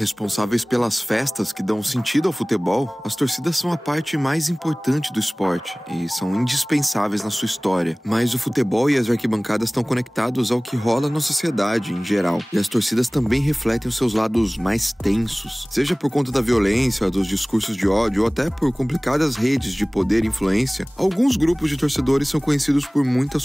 Responsáveis pelas festas que dão sentido ao futebol, as torcidas são a parte mais importante do esporte e são indispensáveis na sua história. Mas o futebol e as arquibancadas estão conectados ao que rola na sociedade em geral, e as torcidas também refletem os seus lados mais tensos, seja por conta da violência, dos discursos de ódio ou até por complicadas redes de poder e influência. Alguns grupos de torcedores são conhecidos por muitas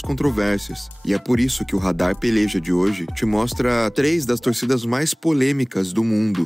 controvérsias, e é por isso que o Radar Peleja de hoje te mostra três das torcidas mais polêmicas do mundo.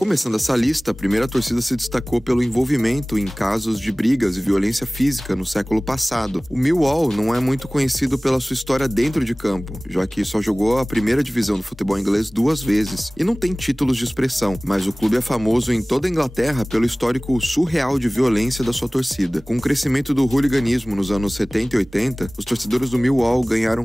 Começando essa lista, a primeira torcida se destacou pelo envolvimento em casos de brigas e violência física no século passado. O Millwall não é muito conhecido pela sua história dentro de campo, já que só jogou a primeira divisão do futebol inglês duas vezes e não tem títulos de expressão, mas o clube é famoso em toda a Inglaterra pelo histórico surreal de violência da sua torcida. Com o crescimento do hooliganismo nos anos 70 e 80, os torcedores do Millwall ganharam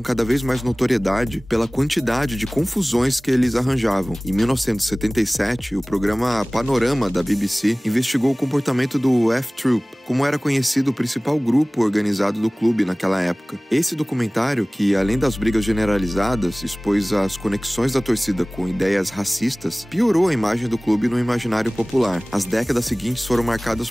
cada vez mais notoriedade pela quantidade de confusões que eles arranjavam. Em 1977, o programa programa Panorama da BBC investigou o comportamento do F-Troop, como era conhecido o principal grupo organizado do clube naquela época. Esse documentário, que além das brigas generalizadas, expôs as conexões da torcida com ideias racistas, piorou a imagem do clube no imaginário popular. As décadas seguintes foram marcadas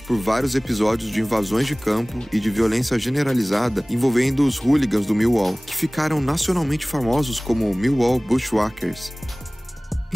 por vários episódios de invasões de campo e de violência generalizada envolvendo os hooligans do Millwall, que ficaram nacionalmente famosos como Millwall Bushwhackers.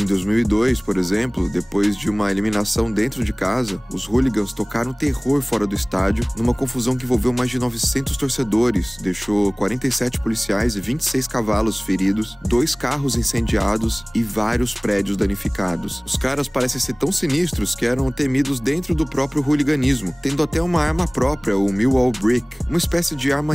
Em 2002, por exemplo, depois de uma eliminação dentro de casa, os hooligans tocaram terror fora do estádio numa confusão que envolveu mais de 900 torcedores, deixou 47 policiais e 26 cavalos feridos, dois carros incendiados e vários prédios danificados. Os caras parecem ser tão sinistros que eram temidos dentro do próprio hooliganismo, tendo até uma arma própria, o Millwall Brick, uma espécie de arma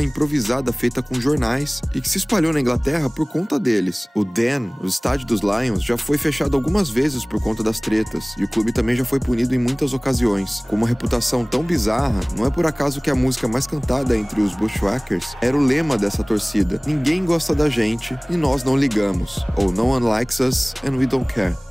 improvisada feita com jornais e que se espalhou na Inglaterra por conta deles. O Den, o estádio dos Lions, já foi fechado algumas vezes por conta das tretas, e o clube também já foi punido em muitas ocasiões. Com uma reputação tão bizarra, não é por acaso que a música mais cantada entre os Bushwhackers era o lema dessa torcida: Ninguém gosta da gente e nós não ligamos. Ou No one likes us and we don't care.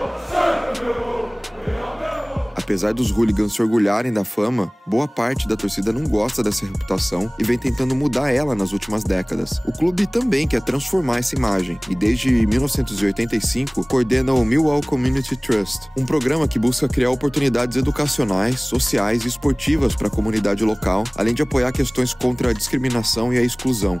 Apesar dos hooligans se orgulharem da fama, boa parte da torcida não gosta dessa reputação e vem tentando mudar ela nas últimas décadas. O clube também quer transformar essa imagem e desde 1985 coordena o Millwall Community Trust, um programa que busca criar oportunidades educacionais, sociais e esportivas para a comunidade local, além de apoiar questões contra a discriminação e a exclusão.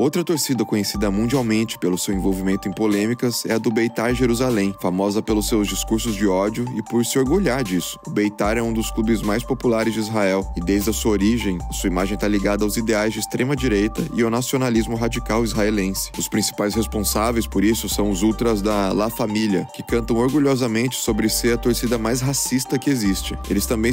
Outra torcida conhecida mundialmente pelo seu envolvimento em polêmicas é a do Beitar Jerusalém, famosa pelos seus discursos de ódio e por se orgulhar disso. O Beitar é um dos clubes mais populares de Israel e desde a sua origem, sua imagem está ligada aos ideais de extrema direita e ao nacionalismo radical israelense. Os principais responsáveis por isso são os ultras da La Família, que cantam orgulhosamente sobre ser a torcida mais racista que existe. Eles também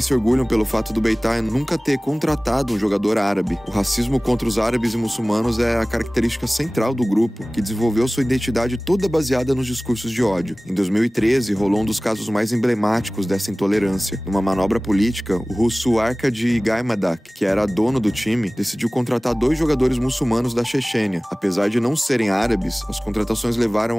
se orgulham pelo fato do Beitar nunca ter contratado um jogador árabe. O racismo contra os árabes e muçulmanos é a característica central do grupo, que desenvolveu sua identidade toda baseada nos discursos de ódio. Em 2013, rolou um dos casos mais emblemáticos dessa intolerância. Numa manobra política, o russo Arkady Gaimadak, que era dono do time, decidiu contratar dois jogadores muçulmanos da Chechênia. Apesar de não serem árabes, as contratações levaram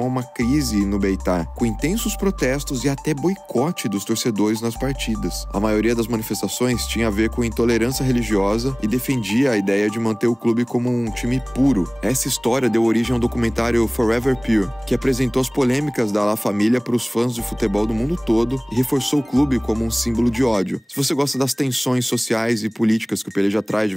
a uma crise no Beitar, com intensos protestos e até boicote dos torcedores nas partidas. A maioria das manifestações tinha a ver com intolerância religiosa e defendia a ideia de manter o clube como um time puro essa história deu origem ao documentário Forever Pure, que apresentou as polêmicas da La Família para os fãs de futebol do mundo todo e reforçou o clube como um símbolo de ódio. Se você gosta das tensões sociais e políticas que o Peleja traz de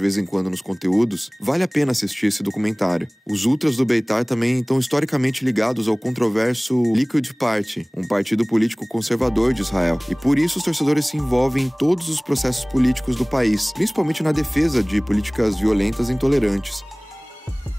vez em quando nos conteúdos, vale a pena assistir esse documentário. Os ultras do Beitar também estão historicamente ligados ao controverso Liquid Party, um partido político conservador de Israel, e por isso os torcedores se envolvem em todos os processos políticos do país, principalmente na defesa de políticas violentas e intolerantes.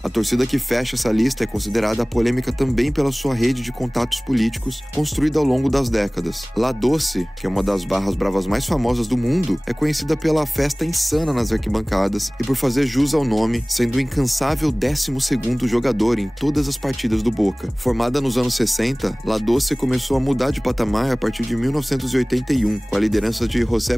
A torcida que fecha essa lista é considerada polêmica também pela sua rede de contatos políticos construída ao longo das décadas. La Doce, que é uma das barras bravas mais famosas do mundo, é conhecida pela festa insana nas arquibancadas e por fazer jus ao nome, sendo o incansável 12º jogador em todas as partidas do Boca. Formada nos anos 60, La Doce começou a mudar de patamar a partir de 1981, com a liderança de José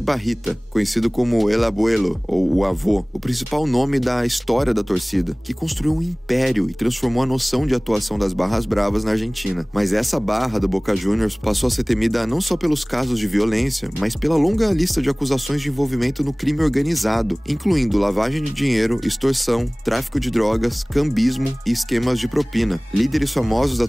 Barrita, conhecido como El Abuelo, ou o avô, o principal nome da história da torcida, que construiu um império e transformou a noção de atuação das barras bravas na Argentina. Mas essa barra do Boca Juniors passou a ser temida não só pelos casos de violência, mas pela longa lista de acusações de envolvimento no crime organizado, incluindo lavagem de dinheiro, extorsão, tráfico de drogas, cambismo e esquemas de propina. Líderes famosos da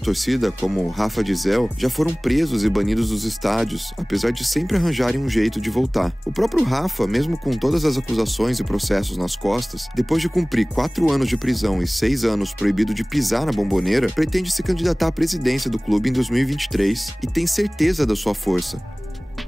torcida, como Rafa Dizel, já foram presos e banidos dos estádios, apesar de sempre arranjarem um jeito de voltar. O próprio Rafa, mesmo com todas as acusações e processos nas costas, depois de cumprir quatro anos de prisão e seis anos proibido de pisar na bomboneira, pretende se candidatar à presidência do clube em 2023 e tem certeza da sua força.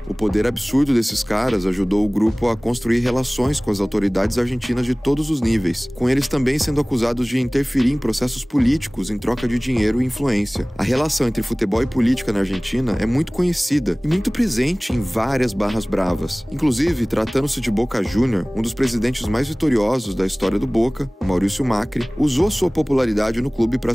O poder absurdo desses caras ajudou o grupo a construir relações com as autoridades argentinas de todos os níveis, com eles também sendo acusados de interferir em processos políticos em troca de dinheiro e influência. A relação entre futebol e política na Argentina é muito conhecida e muito presente em várias barras bravas. Inclusive, tratando-se de Boca Júnior, um dos presidentes mais vitoriosos da história do Boca, Maurício Macri, usou sua popularidade no clube para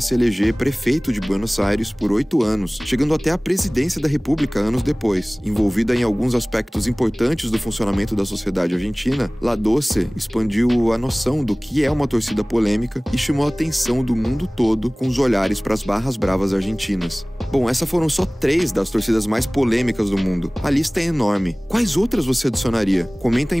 se eleger prefeito de Buenos Aires por oito anos, chegando até a presidência da República anos depois, envolvida em alguns aspectos importantes do funcionamento da sociedade argentina, La Doce expandiu a noção do que é uma torcida polêmica e chamou a atenção do mundo todo com os olhares para as barras bravas argentinas. Bom, essas foram só três das torcidas mais polêmicas do mundo. A lista é enorme. Quais outras você adicionaria? Comenta aí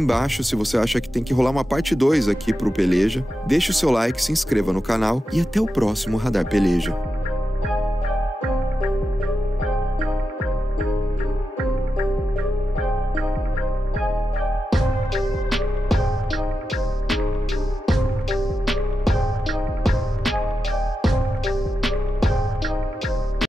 embaixo se você acha que tem que rolar uma parte 2 aqui pro Peleja. Deixe o seu like, se inscreva no canal e até o próximo Radar Peleja.